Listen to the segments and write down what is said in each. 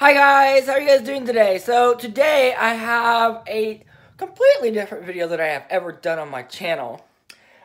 Hi guys, how are you guys doing today? So today I have a completely different video that I have ever done on my channel.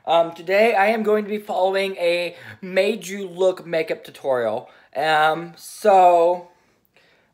Um, today I am going to be following a Madeyewlook makeup tutorial. Um, so,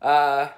uh,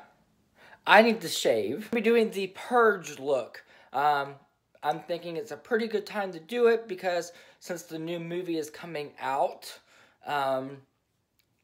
I need to shave. I'm doing the purge look. Um, I'm thinking it's a pretty good time to do it because since the new movie is coming out, um,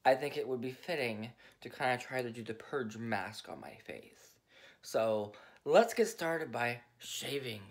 I think it would be fitting to kind of try to do the purge mask on my face. So let's get started by shaving.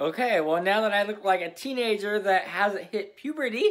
Okay, well now that I look like a teenager that hasn't hit puberty,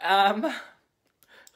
um,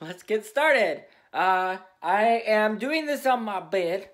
let's get started. Uh, I am doing this on my bed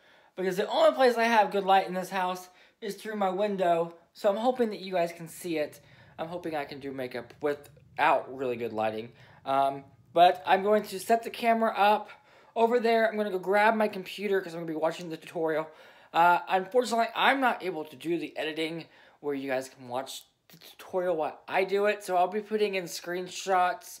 because the only place I have good light in this house is through my window. So I'm hoping that you guys can see it. I'm hoping I can do makeup without really good lighting. Um, but I'm going to set the camera up over there. I'm going to go grab my computer because I'm going to be watching the tutorial. Uh, unfortunately, I'm not able to do the editing where you guys can watch the tutorial while I do it. So I'll be putting in screenshots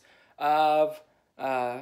of uh,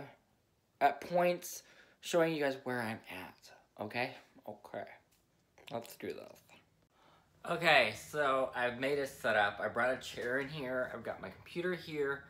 at points showing you guys where I'm at. Okay? Okay. Let's do this. Okay, so I've made a setup. I brought a chair in here. I've got my computer here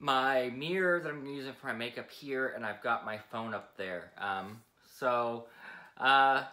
my mirror that I'm using for my makeup here, and I've got my phone up there. Um, so, uh,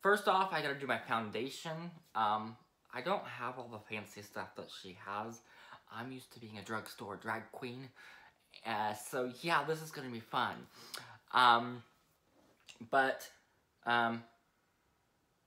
first off, I gotta do my foundation. Um, I don't have all the fancy stuff that she has. I'm used to being a drugstore drag queen. Uh, so yeah, this is gonna be fun. Um, but, um,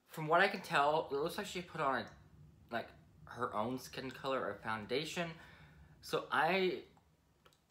from what I can tell, it looks like she put on, a, like, her own skin color or foundation. So I,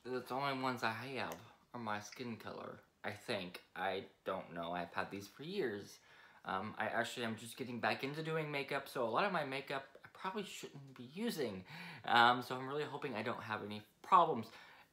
the only ones I have are my skin color, I think. I don't know, I've had these for years. Um, I actually am just getting back into doing makeup, so a lot of my makeup I probably shouldn't be using. Um, so I'm really hoping I don't have any problems.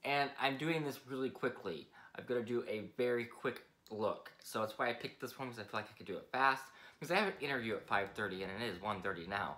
And I'm doing this really quickly. I've got to do a very quick look. So that's why I picked this one, because I feel like I could do it fast. Because I have an interview at 5.30, and it is 1.30 now.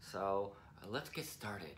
So uh, let's get started.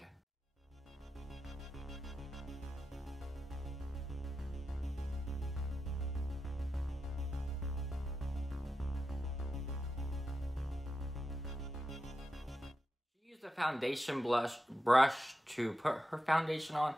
A foundation blush brush to put her foundation on.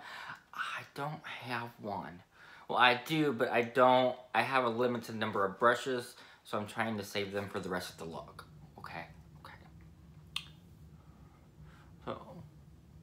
I don't have one. Well, I do, but I don't. I have a limited number of brushes, so I'm trying to save them for the rest of the look. Okay, okay. So,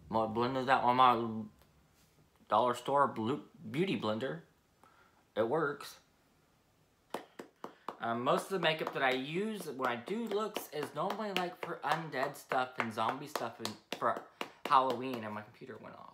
my blender's out on my dollar store beauty blender. It works. Um, most of the makeup that I use when I do looks is normally like for undead stuff and zombie stuff and for Halloween and my computer went off.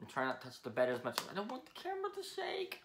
I'm trying not to touch the bed as much. I don't want the camera to shake.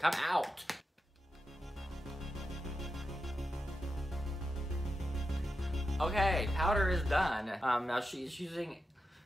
Come out. Okay, powder is done. Um, now she's using,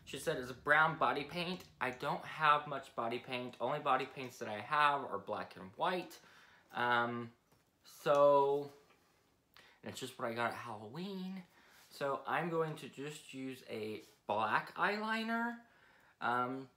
she said it's brown body paint. I don't have much body paint. Only body paints that I have are black and white. Um, so, it's just what I got at Halloween. So I'm going to just use a black eyeliner um,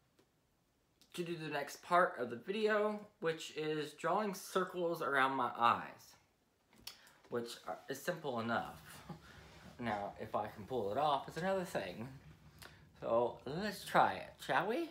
to do the next part of the video, which is drawing circles around my eyes, which is simple enough. Now, if I can pull it off, is another thing. So let's try it, shall we?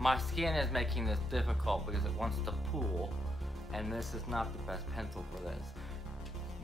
My skin is making this difficult because it wants to pool, and this is not the best pencil for this.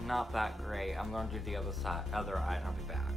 Not that great. I'm going to do the other side, other eye, and I'll be back.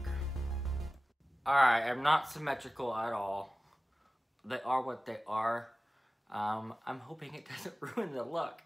Alright, I'm not symmetrical at all. They are what they are. Um, I'm hoping it doesn't ruin the look.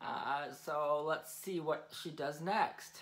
Uh, so let's see what she does next.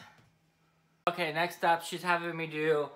Okay, next up, she's having me do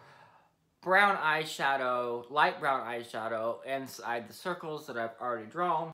brown eyeshadow, light brown eyeshadow inside the circles that I've already drawn.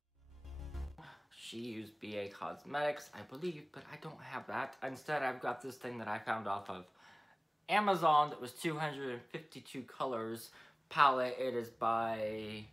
She used BA Cosmetics, I believe, but I don't have that. Instead, I've got this thing that I found off of Amazon that was 252 colors palette. It is by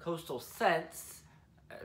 Coastal Scents. Uh,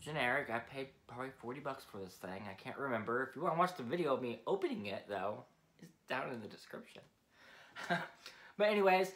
generic. I paid probably 40 bucks for this thing. I can't remember. If you want to watch the video of me opening it, though, it's down in the description. but anyways,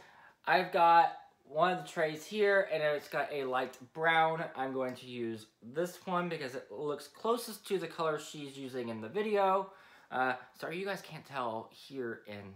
I've got one of the trays here and it's got a light brown. I'm going to use this one because it looks closest to the color she's using in the video. Uh, sorry you guys can't tell here in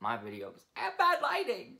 my videos. I have bad lighting.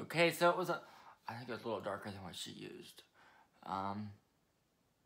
Okay, so it was a, I think it was a little darker than what she used. Um,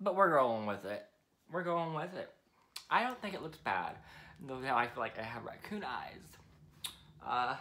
but we're going with it. We're going with it. I don't think it looks bad, though now I feel like I have raccoon eyes. Uh,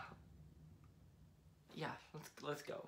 yeah, let's, let's go.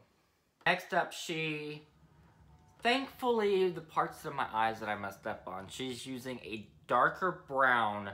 Next up, she, thankfully, the parts of my eyes that I messed up on, she's using a darker brown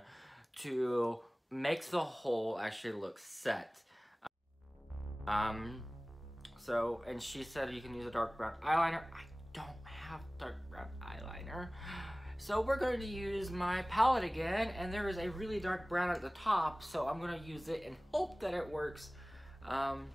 to make the hole actually look set. Um, so, and she said you can use a dark brown eyeliner. I don't have dark brown eyeliner. So we're going to use my palette again, and there is a really dark brown at the top, so I'm going to use it and hope that it works. Um,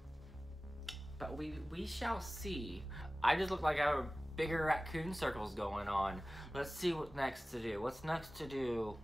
but we, we shall see. I just look like I have bigger raccoon circles going on. Let's see what next to do. What's next to do?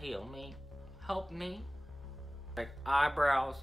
Tell me. Help me. Like eyebrows,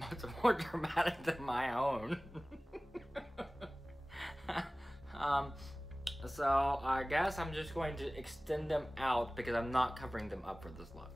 much more dramatic than my own. um, so I guess I'm just going to extend them out because I'm not covering them up for this look.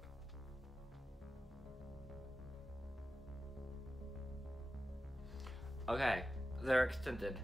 Okay, they're extended.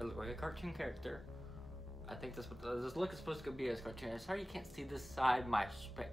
I look like a cartoon character. I think this this look is supposed to be as cartoon. Sorry you can't see this side my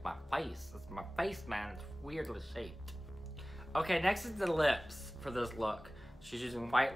my face. It's my face, man. It's weirdly shaped. Okay, next is the lips for this look. She's using white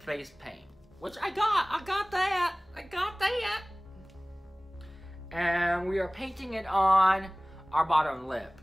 face paint, which I got. I got that. I got that. And we are painting it on our bottom lip.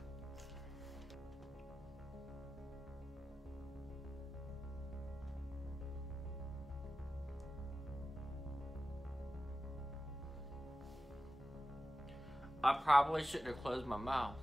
I probably shouldn't have closed my mouth.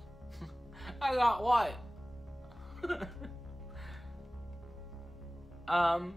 I got what? Um.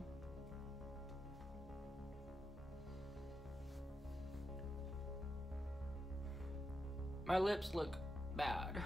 My lips look bad.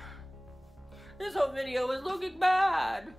This whole video is looking bad.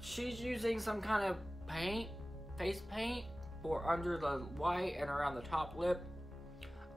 She's using some kind of paint, face paint, for under the white and around the top lip.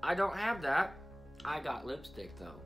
I don't have that. I got lipstick though.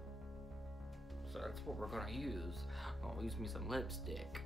So that's what we're gonna use. I'll use me some lipstick.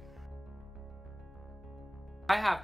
I have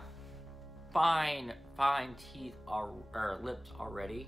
fine, fine teeth or, or lips already.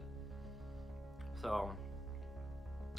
So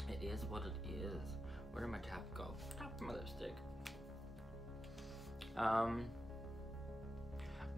it is what it is. Where did my tap go? Tap my lipstick. Um,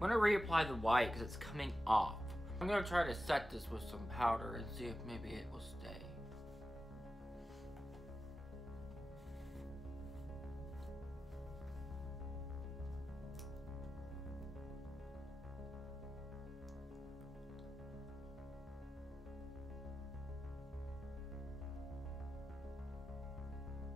I'm gonna reapply the white because it's coming off. I'm gonna try to set this with some powder and see if maybe it will stay.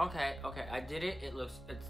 Okay, okay, I did it. It looks, it's,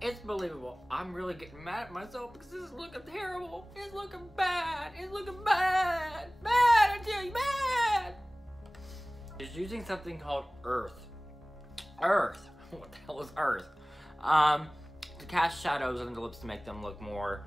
it's believable. I'm really getting mad at myself because this is looking terrible. It's looking bad. It's looking bad. Bad, I tell you, bad. It's using something called Earth. Earth. What the hell is Earth? Um, to cast shadows on the lips to make them look more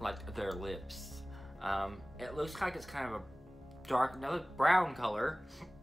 like their lips. Um, it looks like it's kind of a dark, another brown color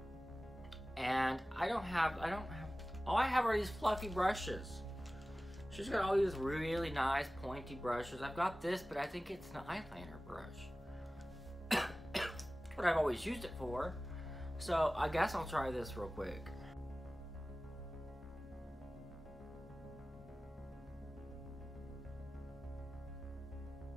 and I don't have, I don't have, all I have are these fluffy brushes. She's got all these really nice pointy brushes. I've got this, but I think it's an eyeliner brush. what I've always used it for. So I guess I'll try this real quick.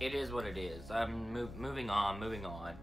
It is what it is. I'm moving on, moving on.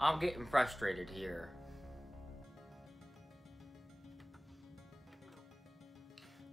I'm getting frustrated here.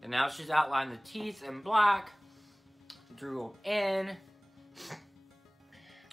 And now she's outlined the teeth in black, drew them in,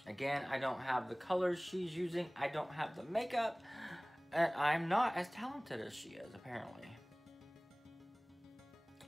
Again, I don't have the colors she's using. I don't have the makeup. And I'm not as talented as she is, apparently.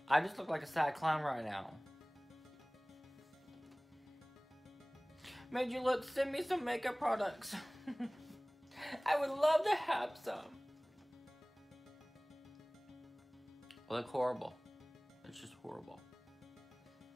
I just look like a sad clown right now. Madeyewlook, send me some makeup products. I would love to have some. look horrible. It's just horrible.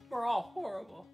We're all horrible.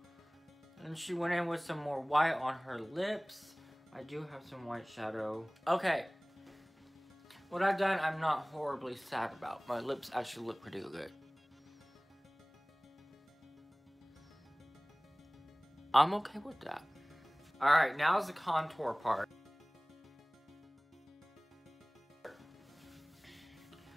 And she went in with some more white on her lips. I do have some white shadow. Okay. What I've done, I'm not horribly sad about. My lips actually look pretty good. I'm okay with that. Alright, now is the contour part.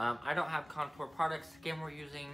Um, I don't have contour products. Again, we're using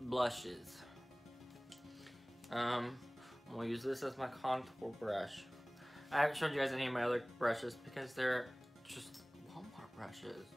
blushes. Um, I'm gonna use this as my contour brush. I haven't showed you guys any of my other brushes because they're just Walmart brushes.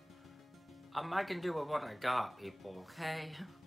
Um, I can do with what I got, people, okay?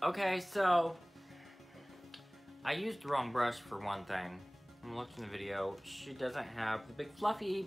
Okay, so I used the wrong brush for one thing. I'm looking at the video. She doesn't have the big fluffy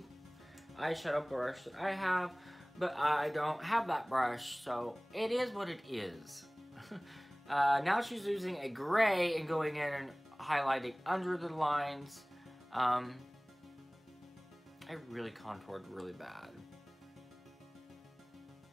eyeshadow brush that I have, but I don't have that brush, so it is what it is. uh, now she's using a gray and going in and highlighting under the lines. Um, I really contoured really bad.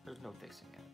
There's no fixing it.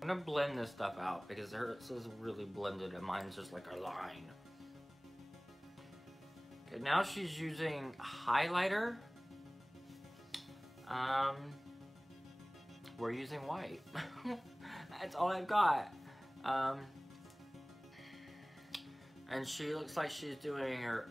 I'm gonna blend this stuff out because hers is really blended and mine's just like a line. Okay, now she's using highlighter. Um, we're using white. That's all I've got. Um, and she looks like she's doing her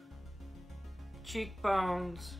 cheekbones.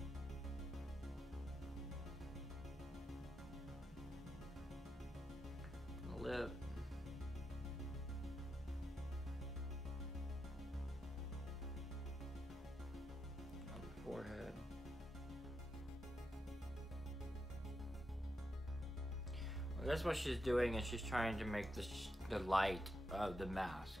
That's what she's doing is she's trying to make the, the light of the mask.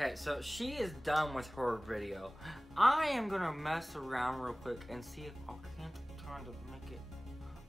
Okay, so she is done with her video. I am gonna mess around real quick and see if I can't try to make it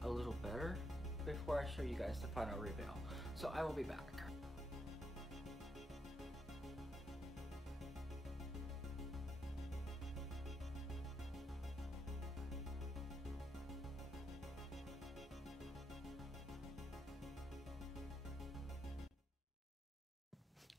a little better before I show you guys the final reveal. So I will be back.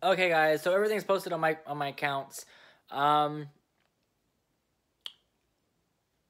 Okay, guys. So everything's posted on my on my accounts. Um,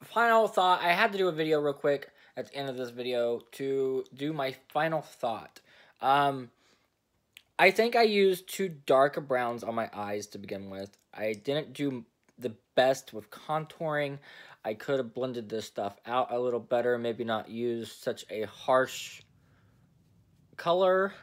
final thought. I had to do a video real quick at the end of this video to do my final thought. Um, I think I used too dark of browns on my eyes to begin with. I didn't do the best with contouring. I could have blended this stuff out a little better. Maybe not use such a harsh color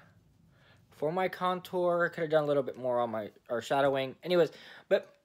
for my contour. Could have done a little bit more on my or shadowing. Anyways, but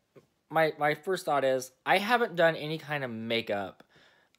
my my first thought is I haven't done any kind of makeup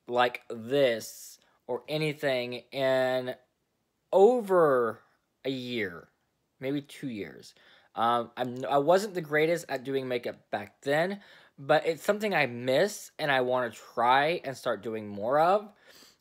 like this or anything in over a year, maybe two years. Um, I'm I wasn't the greatest at doing makeup back then, but it's something I miss and I want to try and start doing more of.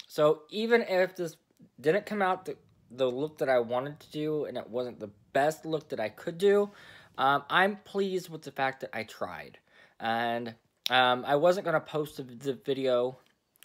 So even if this didn't come out the the look that I wanted to do and it wasn't the best look that I could do, um, I'm pleased with the fact that I tried. And um, I wasn't going to post the video.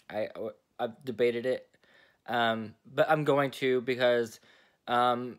I, I debated it. Um, but I'm going to because um,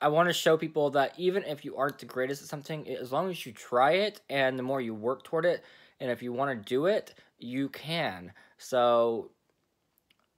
I want to show people that even if you aren't the greatest at something, as long as you try it and the more you work toward it, and if you want to do it, you can. So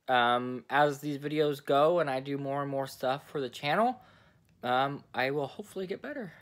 um, as these videos go and I do more and more stuff for the channel, um, I will hopefully get better.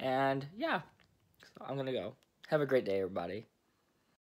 And yeah, so I'm going to go. Have a great day, everybody.